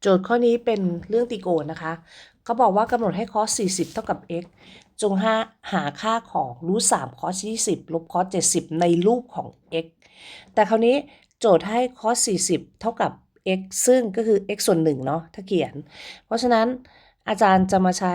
โจทย์ข้อนี้เป็นเรื่องตรีโกณนะคะ เขาบอกว่ากำหนดให้ cos 40 เท่ากับ x จงหาหาค่าของรูท3 cos 20 ลบ cos 70 ในรูปของ x แต่คราวนี้โจทย์ให้ cos 40 เท่ากับ x ซึ่งก็คือ x ส่วน1เนาะถ้าเขียน เพราะฉะนั้นอาจารย์จะมาใช้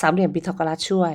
สามเหลี่ยมพีทาโกรัสช่วย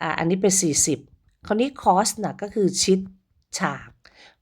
ออันนี้เป็น 40 คราวนี้ cos นะก็คือชิด ฉาก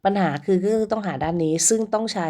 ปัญหาคือก็คือต้องหาด้านนี้ซึ่งต้องใช้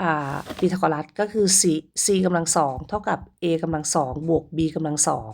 อ่าพีทาโกรัสก็คือ c c กำลังสองเท่ากับ a กำลังสองบวก b กำลังสอง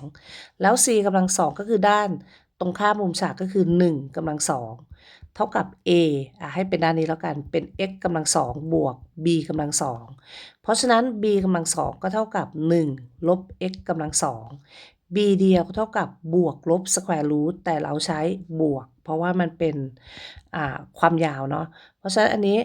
แล้ว c กำลังสองก็คือด้านตรงข้ามมุมฉากก็คือ 1กำลังสองเท่ากับ a อะให้เป็นด้านนี้แล้วกันเป็น x กำลังสองบวก b กำลังสองเพราะฉะนั้น b กำลังสองก็เท่ากับ 1 ลบ x กำลังสอง b เดียวก็เท่ากับบวกลบ square root แต่เราใช้บวกเพราะว่ามันเป็นความยาวเนาะ เพราะฉะนั้นอันนี้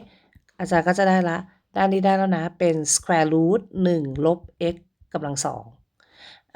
อาจารย์ก็จะได้ละ ด้านนี้ได้แล้วนะ เป็น square root 1ลบ x กำลังสอง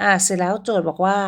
อ่าเสร็จแล้วโจทย์บอกว่า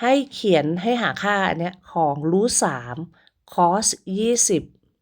ให้เขียนให้หาค่าอันเนี้ยของ root 3 cos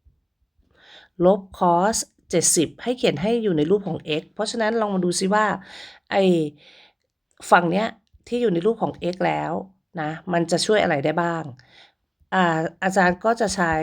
20 ลบ cos 70 ให้เขียนให้อยู่ในรูปของ x เพราะฉะนั้นลองมาดูซิว่าไอฝั่งเนี้ยที่อยู่ในรูปของ x แล้วนะ มันจะช่วยอะไรได้บ้าง อาจารย์ก็จะใช้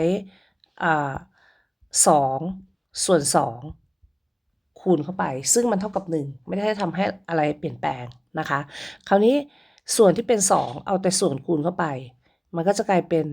สองส่วนสองคูณเข้าไป ซึ่งมันเท่ากับ 1 ไม่ได้ทำให้อะไรเปลี่ยนแปลงนะคะ คราวนี้ส่วนที่เป็น 2 เอาแต่ส่วนคูณเข้าไป มันก็จะกลายเป็น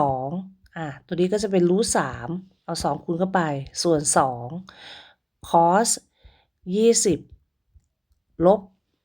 2อะตัวนี้ก็จะเป็นรูทสามเอา 2 คูณเข้าไป ส่วน2 cos 20 ลบ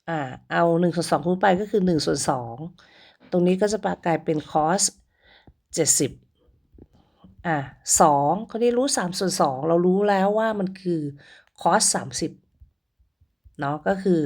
อ่าเอา1ส่วน2คูณไปก็คือ1ส่วน2ตรงนี้ก็จะกลายเป็น cos 70อะ2เขาได้รู้3ส่วน2เรารู้แล้วว่ามันคือ cos 30เนาะก็คือ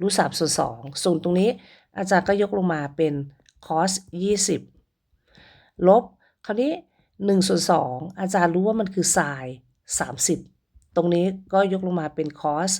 รู้3ส่วน2ส่วนตรงนี้อาจารย์ก็ยกลงมาเป็น cos 20 ลบ คราวนี้1ส่วน2อาจารย์รู้ว่ามันคือ sin 30 ตรงนี้ก็ยกลงมาเป็น cos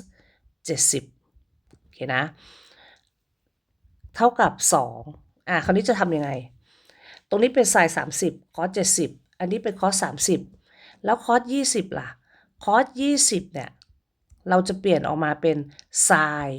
70โอเคนะ เท่ากับ 2อะคราวนี้จะทำยังไง ตรงนี้เป็น sin 30 cos 70 อันนี้เป็น cos 30 แล้ว cos 20 ล่ะ cos 20 เนี่ย เราจะเปลี่ยนออกมาเป็น sin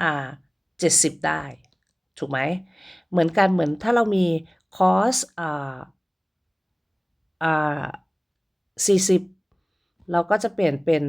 อ่า70 ได้ ถูกไหม เหมือนกันเหมือนถ้าเรามี cos อ่าอ่า40 เราก็จะเปลี่ยนเป็น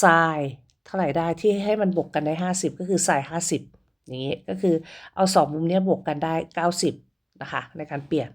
sin เท่าไหร่ได้ที่ให้มันบวกกันได้ 50 ก็คือ sin 50 อย่างนี้ก็คือเอาสองมุมเนี้ยบวกกันได้ 90 นะคะในการเปลี่ยน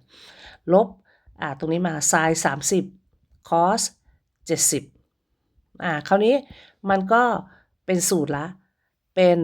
ลบตรงนี้มา sin 30 cos 70อ่าคราวนี้มันก็เป็นสูตรละ เป็น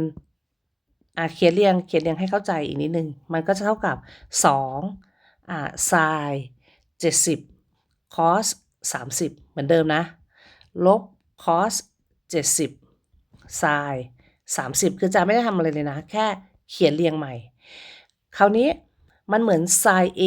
อ่าเขียนเรียงเขียนเรียงให้เข้าใจอีกนิดนึง มันก็จะเท่ากับ2อ่า sin 70 cos 30 เหมือนเดิมนะ ลบ cos 70 sin 30 คือจะไม่ได้ทำอะไรเลยนะ แค่เขียนเรียงใหม่ คราวนี้ มันเหมือน sin A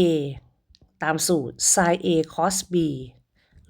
ตามสูตร sin A cos B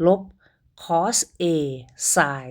ลบ cos A sin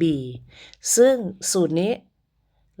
B ซึ่งสูตรนี้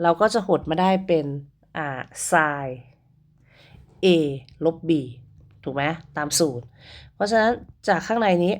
เราก็จะหดมาได้เป็นอ่า sin A ลบ B ถูกไหมตามสูตร เพราะฉะนั้นจากข้างในนี้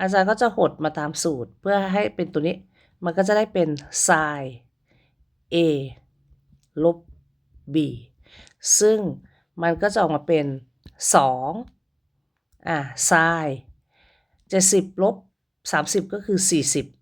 อาจารย์ก็จะหดมาตามสูตรเพื่อให้เป็นตัวนี้ มันก็จะได้เป็น sin a ลบ b ซึ่ง มันก็จะออกมาเป็น 2 อ่า sin 70ลบ30 ก็คือ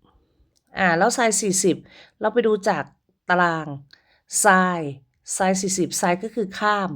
40 อ่า แล้ว sin 40 เราไปดูจากตาราง sin sin 40 sin ก็คือข้าม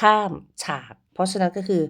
ข้ามฉาก เพราะฉะนั้นก็คือ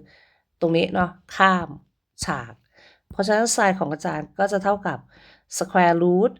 ตรงนี้เนาะข้ามฉาก เพราะฉะนั้น sin ของอาจารย์ก็จะเท่ากับ square root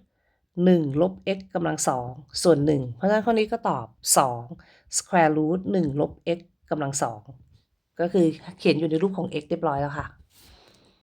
1ลบ x กำลัง 2 ส่วน 1 เพราะฉะนั้นข้อนี้ก็ตอบ 2 square root 1ลบ x กำลัง 2 ก็คือเขียนอยู่ในรูปของ x เรียบร้อยแล้วค่ะ